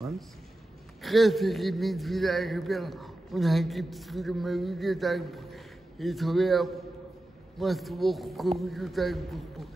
Hans? Grüße geht mit wieder eingebracht und dann gibt es wieder mal Videotagebuch. Jetzt habe ich auch nächste Woche kein Videotagebuch,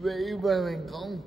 weil ich war mein krank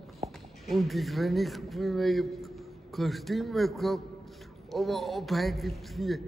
und das war nicht cool, weil ich keine Stimme mehr gehabt aber ab heute gibt es hier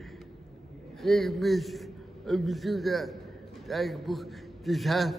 regelmäßig ein Videotagebuch. Das heißt,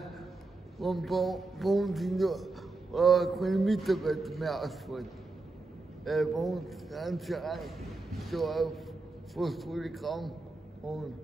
wenn bei, uns in der äh, keine Mitarbeiter mehr ausfallen. Sind sie auch so auf krank und,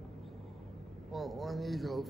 und eine ist auf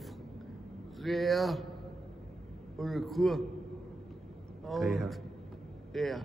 Reha oder Kur. Und Reha. Ja.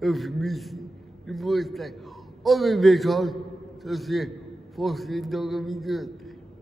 Und für mich, ich muss sagen, aber ich will schon, dass ich fast jeden Tag ein Video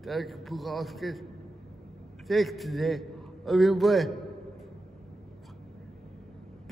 Tagebuch ausgeht. 16. Auf jeden Fall.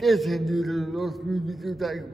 defendido o nosso município da fica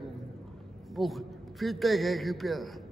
por fita recuperada.